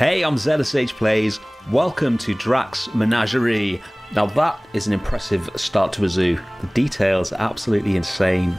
Hey, I'm ZSH Plays. Welcome to Drac's Menagerie. Now, that is an impressive start to a zoo. The details are absolutely insane.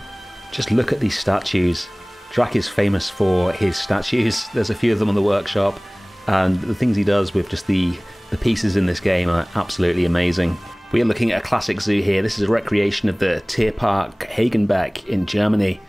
Just look at these statues. Drac is famous for his statues. There's a few of them on the workshop, and the things he does with just the, the pieces in this game are absolutely amazing. We are looking at a classic zoo here. This is a recreation of the Tierpark Hagenbeck in Germany,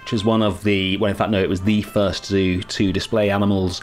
which is one of the, well, in fact, no, it was the first zoo to display animals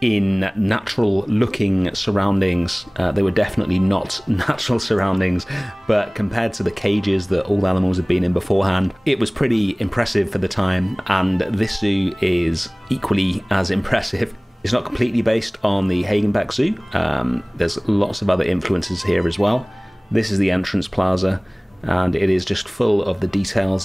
in natural looking surroundings. Uh, they were definitely not natural surroundings, but compared to the cages that all animals had been in beforehand, it was pretty impressive for the time. And this zoo is equally as impressive. It's not completely based on the Hagenbeck Zoo, um, there's lots of other influences here as well. This is the entrance plaza, and it is just full of the details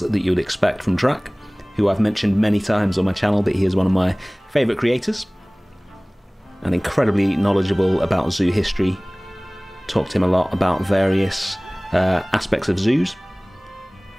that you would expect from Drac, who I've mentioned many times on my channel that he is one of my favourite creators and incredibly knowledgeable about zoo history. Talked to him a lot about various uh, aspects of zoos.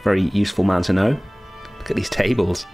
Very useful man to know. Look at these tables.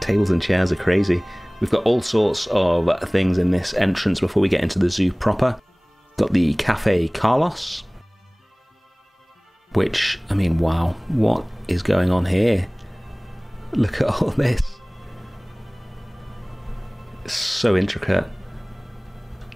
Tables and chairs are crazy. We've got all sorts of things in this entrance before we get into the zoo proper. Got the Cafe Carlos, which, I mean, wow, what is going on here? Look at all this. It's so intricate.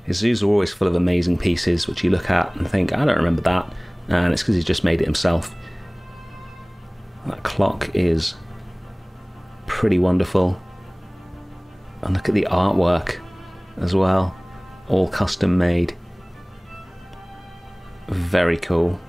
His zoos are always full of amazing pieces which you look at and think, I don't remember that, and it's because he's just made it himself. That clock is pretty wonderful. And look at the artwork as well, all custom made. Very cool.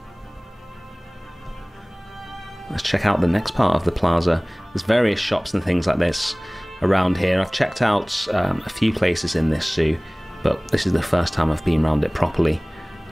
Let's check out the next part of the plaza. There's various shops and things like this around here. I've checked out um, a few places in this zoo but this is the first time I've been around it properly.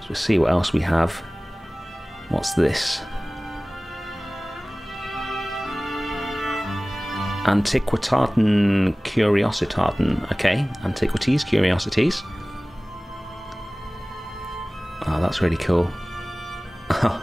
So we'll see what else we have. What's this? Antiquitaten Curiositaten. Okay, Antiquities, Curiosities. Oh, that's really cool.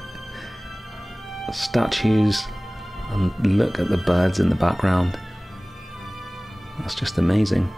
Statues, and look at the birds in the background. That's just amazing.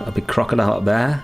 A big crocodile up there.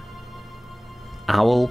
Owl.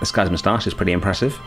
This guy's moustache is pretty impressive.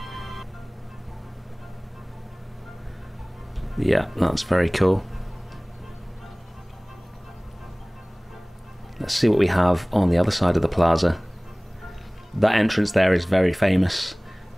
Yeah, that's very cool. Let's see what we have on the other side of the plaza. That entrance there is very famous.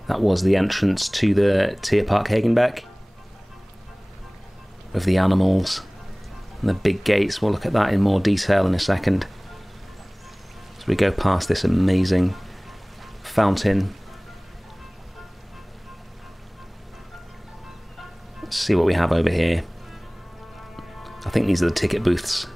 That was the entrance to the Tierpark Hagenbeck. With the animals and the big gates. We'll look at that in more detail in a second. As we go past this amazing fountain. Let's see what we have over here. I think these are the ticket booths.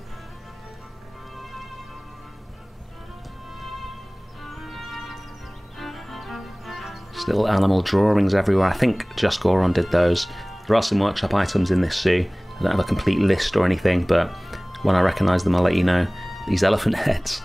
Little animal drawings everywhere. I think Just Goron did those. There are some workshop items in this zoo. I don't have a complete list or anything, but when I recognise them, I'll let you know. These elephant heads.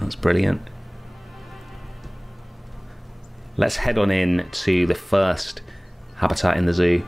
That's brilliant. Let's head on in to the first habitat in the zoo.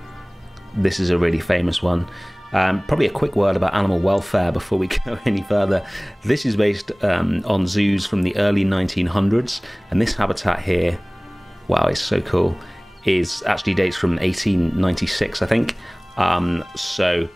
This is a really famous one. Um, probably a quick word about animal welfare before we go any further. This is based um, on zoos from the early 1900s, and this habitat here, wow, it's so cool is actually dates from 1896, I think. Um, so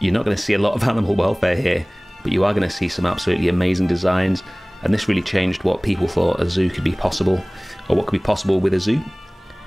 you're not going to see a lot of animal welfare here, but you are going to see some absolutely amazing designs. And this really changed what people thought a zoo could be possible, or what could be possible with a zoo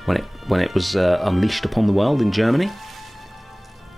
when it when it was uh, unleashed upon the world in Germany.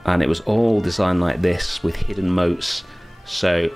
And it was all designed like this with hidden moats. So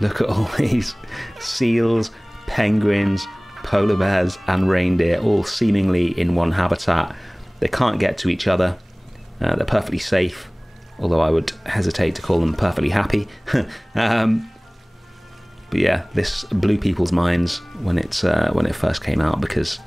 look at all these seals, penguins, polar bears and reindeer all seemingly in one habitat. They can't get to each other. Uh, they're perfectly safe, although I would hesitate to call them perfectly happy. um, but yeah, this blew people's minds when it's uh, when it first came out because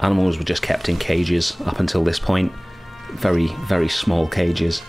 animals were just kept in cages up until this point, very very small cages.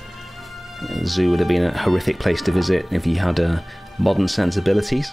The zoo would have been a horrific place to visit if you had uh, modern sensibilities.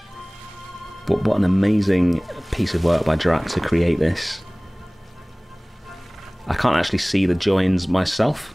What, what an amazing piece of work by Drac to create this. I can't actually see the joins myself,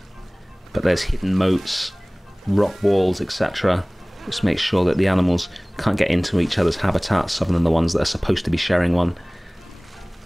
but there's hidden moats, rock walls, etc. Just make sure that the animals can't get into each other's habitats other than the ones that are supposed to be sharing one,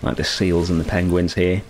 like the seals and the penguins here.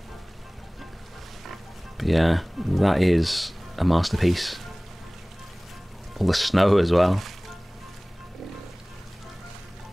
But yeah, that is a masterpiece. All the snow as well.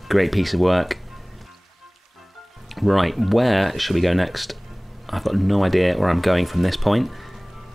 Great piece of work. Right, where should we go next? I've got no idea where I'm going from this point.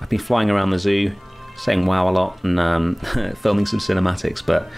I've been flying around the zoo, saying wow a lot and um, filming some cinematics, but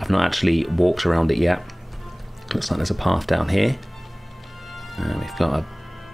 I've not actually walked around it yet. Looks like there's a path down here. Uh, we've got a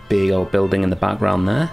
big old building in the background there.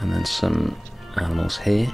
And then some animals here.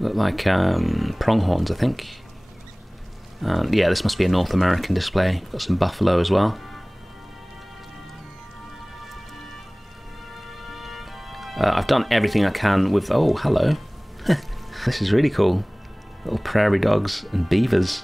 Look like um, pronghorns, I think. And yeah, this must be a North American display. Got some buffalo as well. Uh, I've done everything I can with... Oh, hello. this is really cool. Little prairie dogs and beavers.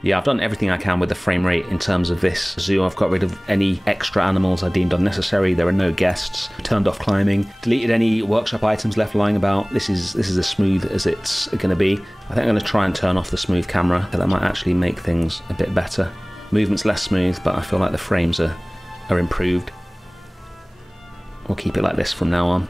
Yeah, I've done everything I can with the frame rate in terms of this zoo. I've got rid of any extra animals I deemed unnecessary. There are no guests. Turned off climbing. Deleted any workshop items left lying about. This is this is as smooth as it's going to be. I think I'm going to try and turn off the smooth camera. That might actually make things a bit better. Movement's less smooth, but I feel like the frames are are improved. We'll keep it like this from now on.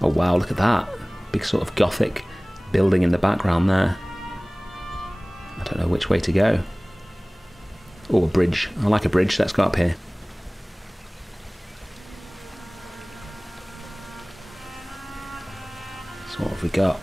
Oh wow, look at that. Big sort of gothic building in the background there. I don't know which way to go. Oh, a bridge. I like a bridge. Let's go up here. So what have we got?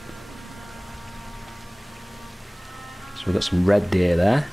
So we've got some red deer there.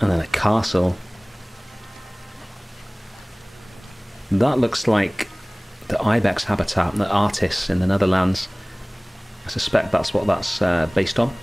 And then a castle. That looks like the ibex habitat, the Artis in the Netherlands. I suspect that's what that's uh, based on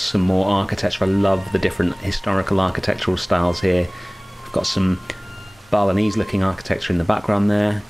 some more architecture. I love the different historical architectural styles here. We've got some Balinese looking architecture in the background there.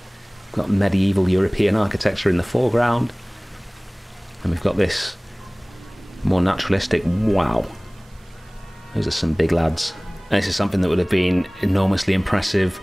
We've got medieval European architecture in the foreground. And we've got this more naturalistic. Wow. Those are some big lads. And this is something that would have been enormously impressive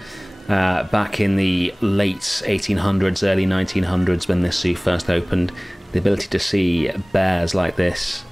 uh, back in the late 1800s, early 1900s when this zoo first opened. The ability to see bears like this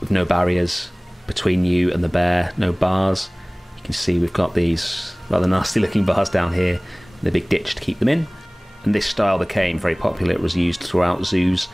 with no barriers between you and the bear, no bars. You can see we've got these rather nasty looking bars down here, the big ditch to keep them in. And this style became very popular. It was used throughout zoos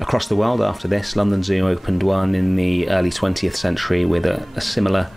across the world after this. London Zoo opened one in the early 20th century with a, a similar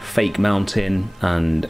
fake mountain and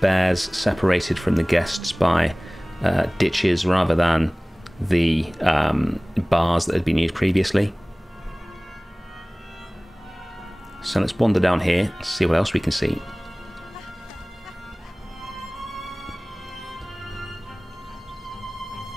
bears separated from the guests by uh, ditches rather than the um, bars that had been used previously. So let's wander down here, see what else we can see.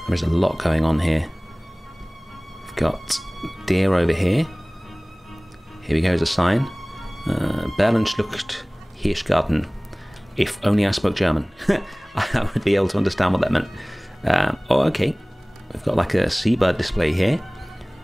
There's a lot going on here. We've got deer over here. Here we go, as a sign. Uh, Berlenschlucht Hirschgarten. If only I spoke German. I would be able to understand what that meant. Um, oh, okay. We've got like a seabird display here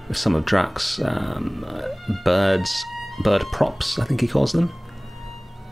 with some of Drac's um, uh, birds bird props, I think he calls them,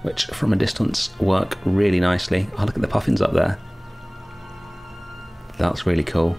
which from a distance work really nicely. Oh, look at the puffins up there. That's really cool.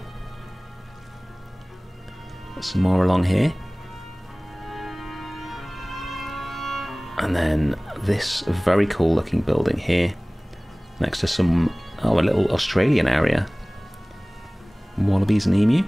Some more along here. And then this very cool looking building here, next to some, oh, a little Australian area. Wallabies and emu.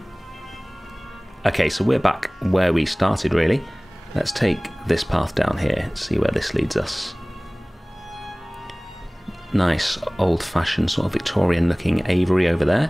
Okay, so we're back where we started really. Let's take this path down here, and see where this leads us. Nice old-fashioned sort of Victorian looking aviary over there.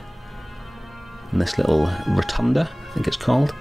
And this little rotunda, I think it's called.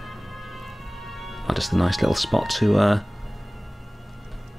Oh, just a nice little spot to uh,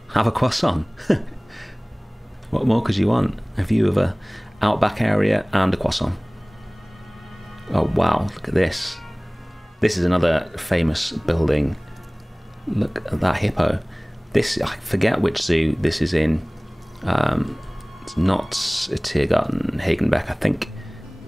have a croissant. what more could you want? A view of a outback area and a croissant. Oh wow, look at this. This is another famous building Look at that hippo. This I forget which zoo this is in. Um, it's not a Tiergarten Hagenbeck, I think.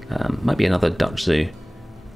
Um, might be another Dutch zoo.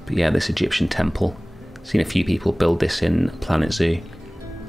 But yeah, this Egyptian temple. Seen a few people build this in Planet Zoo.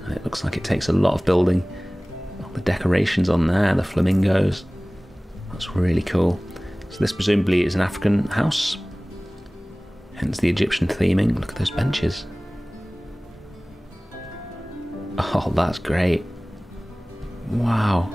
And It looks like it takes a lot of building. the decorations on there, the flamingos. That's really cool. So this presumably is an African house. Hence the Egyptian theming. Look at those benches. Oh, that's great. Wow.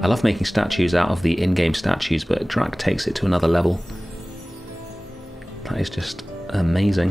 I love making statues out of the in-game statues, but Drac takes it to another level. That is just amazing.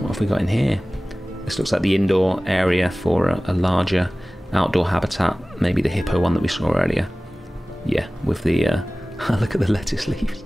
What have we got in here? This looks like the indoor area for a, a larger outdoor habitat, maybe the hippo one that we saw earlier. Yeah, with the, uh, look at the lettuce leaves.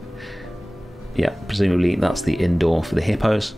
Yeah, presumably that's the indoor for the hippos.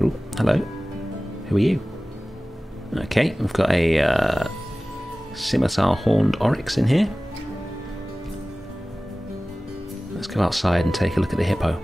Ooh, hello. Who are you? Okay, we've got a uh, scimitar horned oryx in here. Let's go outside and take a look at the hippo.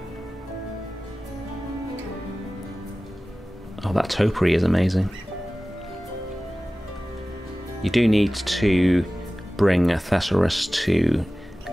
Oh, that topiary is amazing. You do need to bring a thesaurus to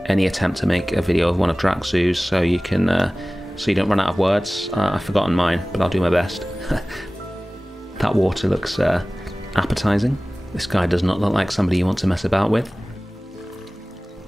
any attempt to make a video of one of zoos so you can uh, so you don't run out of words. Uh, I've forgotten mine, but I'll do my best. that water looks uh, appetizing. This guy does not look like somebody you want to mess about with.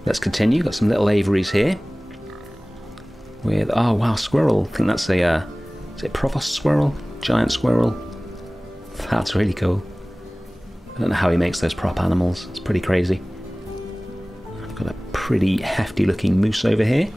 Let's continue. Got some little aviaries here. With oh wow, squirrel. I think that's a uh, is it Prevost squirrel? Giant squirrel. That's really cool. I don't know how he makes those prop animals. It's pretty crazy. I've got a pretty hefty looking moose over here.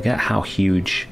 Forget how huge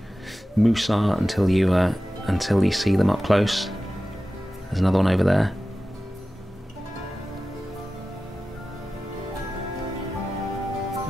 moose are until you uh, until you see them up close. There's another one over there.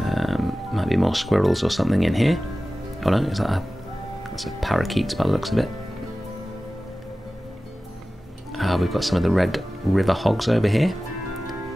Um, might be more squirrels or something in here. Oh no, is that a that's a parakeet by the looks of it. Uh, we've got some of the red river hogs over here.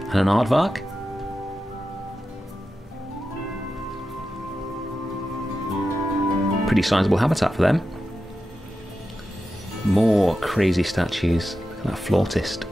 And an aardvark. Pretty sizable habitat for them. More crazy statues. Look at that flautist.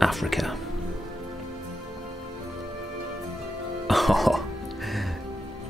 Africa. Oh,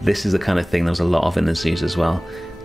this is the kind of thing there was a lot of in the zoos as well.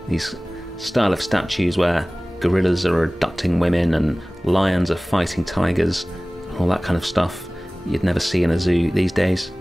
These style of statues where gorillas are abducting women and lions are fighting tigers, and all that kind of stuff you'd never see in a zoo these days.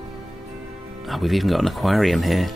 Oh, we've even got an aquarium here.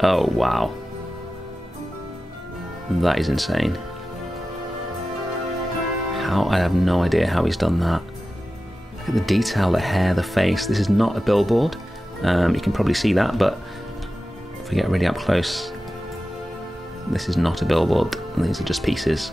Oh, wow. That is insane. How? I have no idea how he's done that. Look at the detail, the hair, the face. This is not a billboard. Um, you can probably see that, but if we get really up close, this is not a billboard. These are just pieces.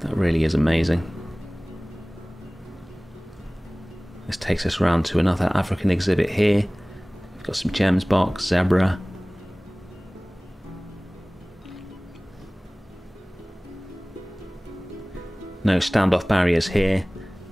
That really is amazing. This takes us around to another African exhibit here. Got some gemsbok, zebra. No standoff barriers here.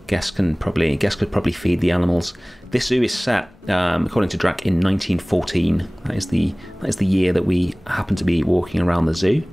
Guests can probably guests could probably feed the animals. This zoo is set, um, according to Drac, in 1914. That is the that is the year that we happen to be walking around the zoo.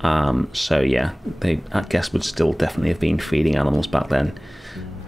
Um, so yeah, they guests would still definitely have been feeding animals back then.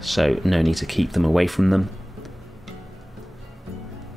So no need to keep them away from them.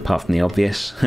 Apart from the obvious.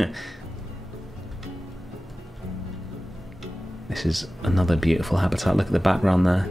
this is another beautiful habitat. Look at the background there.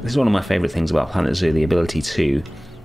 This is one of my favourite things about Planet Zoo the ability to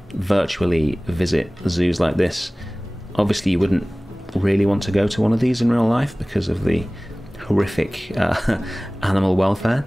virtually visit zoos like this. Obviously, you wouldn't really want to go to one of these in real life because of the horrific uh, animal welfare,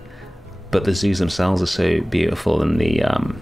but the zoos themselves are so beautiful and the um,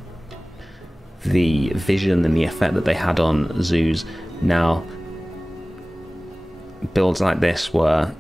the vision and the effect that they had on zoos now builds like this were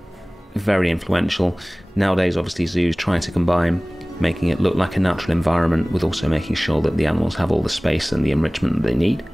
very influential nowadays obviously zoos try to combine making it look like a natural environment with also making sure that the animals have all the space and the enrichment that they need.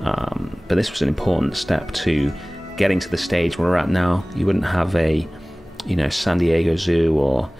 Um, but this was an important step to getting to the stage where we're at now. You wouldn't have a, you know, San Diego Zoo or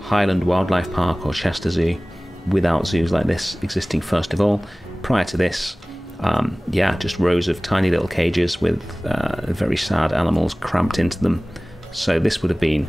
Highland Wildlife Park or Chester Zoo without zoos like this existing first of all. Prior to this, um, yeah, just rows of tiny little cages with uh, very sad animals cramped into them. So this would have been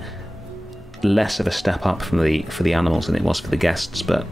less of a step up from the for the animals than it was for the guests, but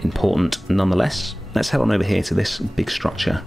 important nonetheless. Let's head on over here to this big structure.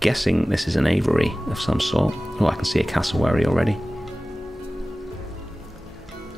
guessing this is an aviary of some sort. Oh, I can see a cassowary already.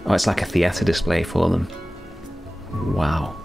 Oh, it's like a theatre display for them. Wow.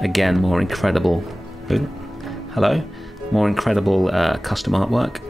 Again, more incredible. Ooh, hello? More incredible uh, custom artwork.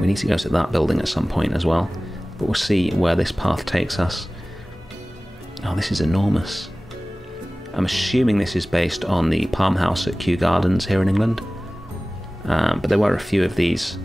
We need to go to that building at some point as well, but we'll see where this path takes us. Oh, this is enormous. I'm assuming this is based on the Palm House at Kew Gardens here in England. Um, but there were a few of these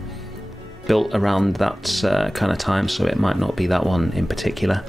built around that uh, kind of time, so it might not be that one in particular.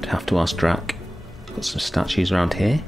I'd have to ask Drac. Got some statues around here.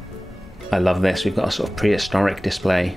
I love this. We've got a sort of prehistoric display.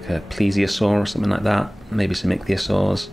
Like a plesiosaur or something like that. Maybe some ichthyosaurs.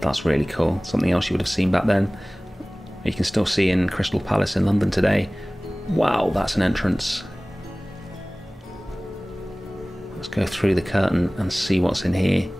That's really cool. Something else you would have seen back then. You can still see in Crystal Palace in London today. Wow, that's an entrance. Let's go through the curtain and see what's in here.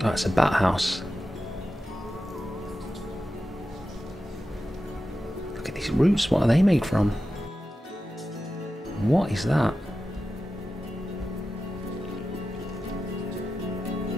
Oh, it's a bat house. Look at these roots, what are they made from? What is that?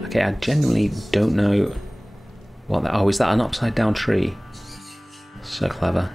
Okay, I genuinely don't know what that... Oh, is that an upside down tree? So clever.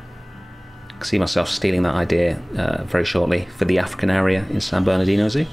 See myself stealing that idea uh, very shortly for the African area in San Bernardino Zoo.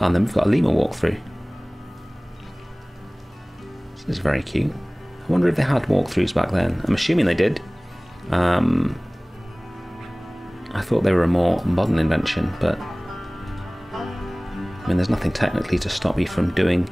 And then we've got a lemur walkthrough. This is very cute. I wonder if they had walkthroughs back then. I'm assuming they did. Um, I thought they were a more modern invention, but I mean, there's nothing technically to stop me from doing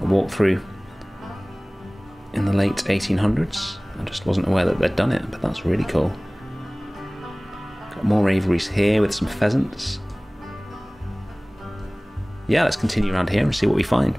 a walkthrough in the late 1800s. I just wasn't aware that they'd done it, but that's really cool. More aviaries here with some pheasants. Yeah, let's continue around here and see what we find.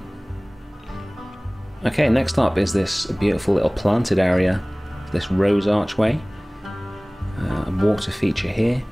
Okay, next up is this beautiful little planted area, this rose archway. Uh, a water feature here,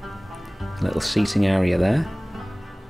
a little seating area there.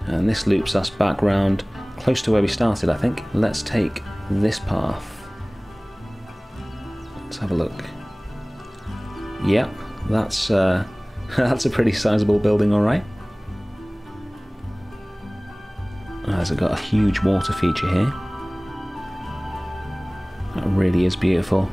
And this loops us back round close to where we started, I think. Let's take this path. Let's have a look. Yep, that's uh, that's a pretty sizable building, all right. Has it got a huge water feature here? That really is beautiful.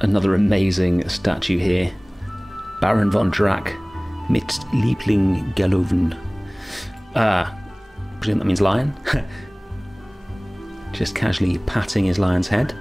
Another amazing statue here. Baron von Drac mit Liebling Galoven. Ah, uh, presume that means lion. Just casually patting his lion's head.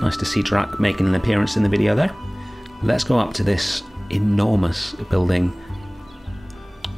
Nice to see Drac making an appearance in the video there. Let's go up to this enormous building.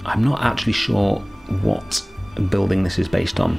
I'm not actually sure what building this is based on.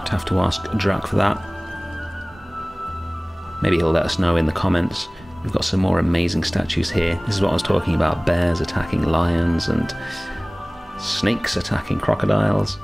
I'd have to ask Drac for that. Maybe he'll let us know in the comments. We've got some more amazing statues here. This is what I was talking about bears attacking lions and snakes attacking crocodiles.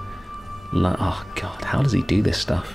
oh, God, how does he do this stuff?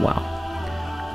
Wow.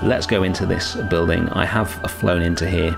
Let's go into this building. I have flown into here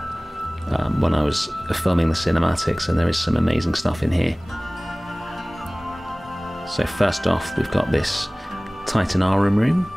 um, when I was filming the cinematics, and there is some amazing stuff in here. So, first off, we've got this Titanarum room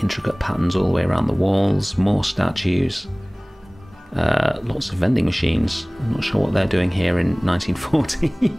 intricate patterns all the way around the walls, more statues, uh, lots of vending machines. I'm not sure what they're doing here in 1940.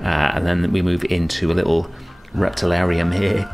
uh, and then we move into a little reptilarium here.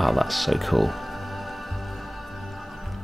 Oh, that's so cool.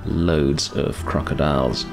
Loads of crocodiles.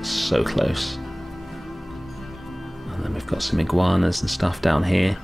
So close. And then we've got some iguanas and stuff down here.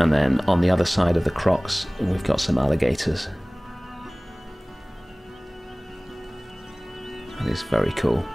And then on the other side of the crocs, we've got some alligators. That is very cool.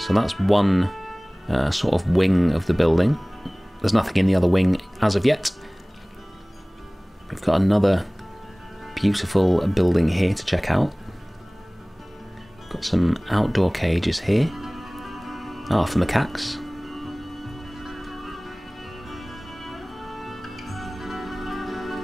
So that's one uh, sort of wing of the building. There's nothing in the other wing as of yet. We've got another beautiful building here to check out. Got some outdoor cages here. Ah, oh, for macaques.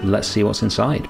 Let's see what's inside.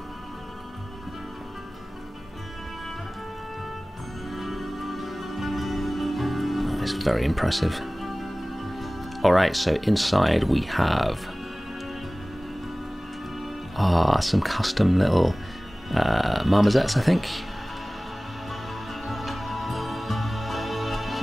It's very impressive. Alright, so inside we have ah some custom little uh, marmosets, I think.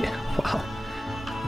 Yeah, wow.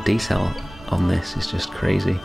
Detail on this is just crazy.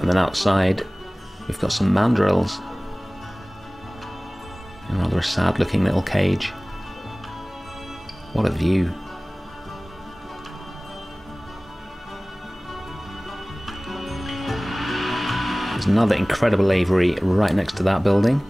And then outside, we've got some mandrills. In rather a sad looking little cage. What a view. Another incredible aviary right next to that building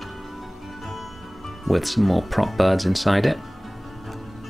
with some more prop birds inside it.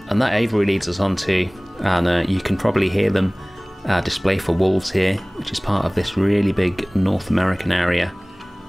And that aviary leads us on to, and uh, you can probably hear them uh, display for wolves here, which is part of this really big North American area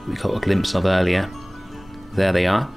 we caught a glimpse of earlier. There they are.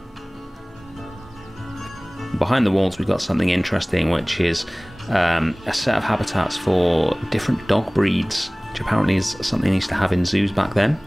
Behind the walls, we've got something interesting, which is um, a set of habitats for different dog breeds, which apparently is something they used to have in zoos back then.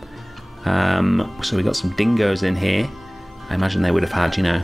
Um, so we've got some dingoes in here. I imagine they would have had, you know,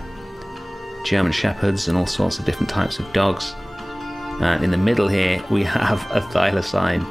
German shepherds and all sorts of different types of dogs. And in the middle here, we have a thylacine,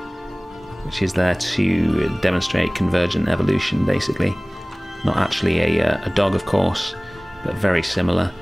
which is there to demonstrate convergent evolution, basically. Not actually a, uh, a dog, of course, but very similar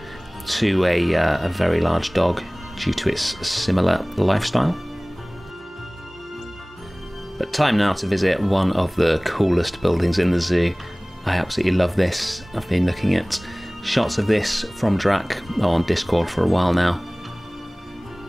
to a, uh, a very large dog due to its similar lifestyle. But time now to visit one of the coolest buildings in the zoo. I absolutely love this. I've been looking at shots of this from Drac on Discord for a while now.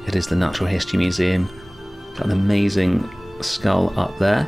It is the Natural History Museum. Got an amazing skull up there.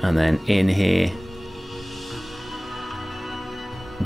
And then in here,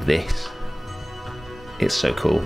this. It's so cool.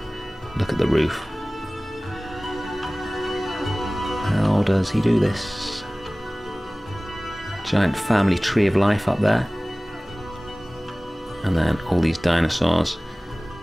Look at the roof. How does he do this? Giant family tree of life up there. And then all these dinosaurs.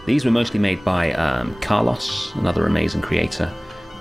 These were mostly made by um, Carlos, another amazing creator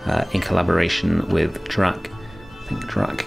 uh, in collaboration with Drac. I think Drac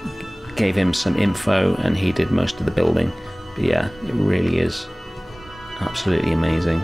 gave him some info and he did most of the building. But yeah, it really is absolutely amazing.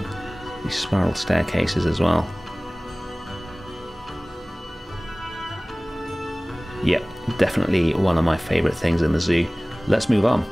These spiral staircases as well. Yep, definitely one of my favourite things in the zoo. Let's move on.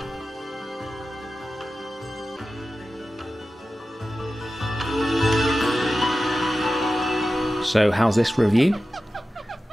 So, how's this review?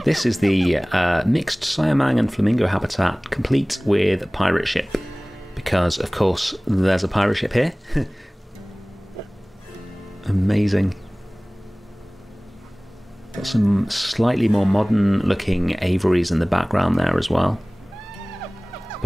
This is the uh, mixed Siamang and Flamingo habitat, complete with pirate ship. Because, of course, there's a pirate ship here. Amazing. Got some slightly more modern looking aviaries in the background there as well.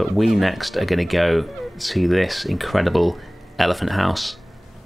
But we next are going to go to this incredible elephant house.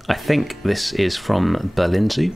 I think this is from Berlin Zoo,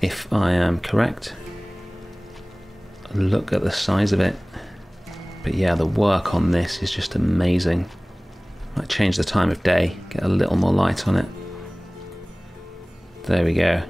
if I am correct look at the size of it. But yeah, the work on this is just amazing. Might change the time of day, get a little more light on it. There we go.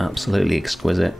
Absolutely exquisite.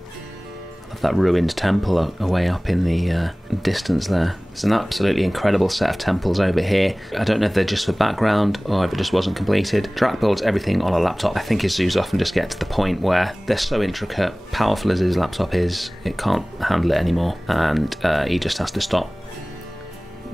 That ruined temple away up in the uh, distance there. It's an absolutely incredible set of temples over here. I don't know if they're just for background or if it just wasn't completed. Drac builds everything on a laptop. I think his zoos often just get to the point where they're so intricate, powerful as his laptop is, it can't handle it anymore, and uh, he just has to stop.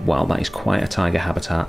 Wow, that is quite a tiger habitat.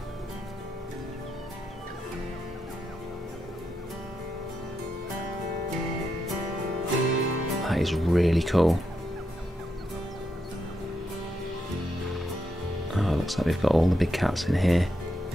Is really cool. Oh, looks like we've got all the big cats in here.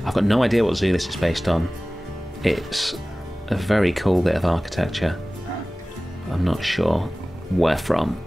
I've got no idea what zoo this is based on. It's a very cool bit of architecture. I'm not sure where from.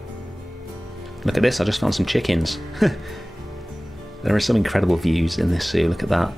Look at this, I just found some chickens. there are some incredible views in this zoo, look at that.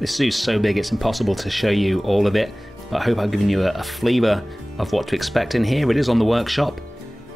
This zoo's so big it's impossible to show you all of it, but I hope I've given you a, a flavour of what to expect in here. It is on the workshop.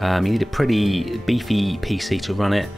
Um, you need a pretty beefy PC to run it,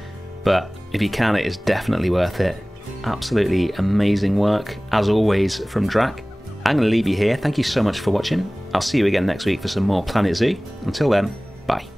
but if you can, it is definitely worth it. Absolutely amazing work, as always, from Drac. I'm going to leave you here. Thank you so much for watching. I'll see you again next week for some more Planet Zoo. Until then, bye.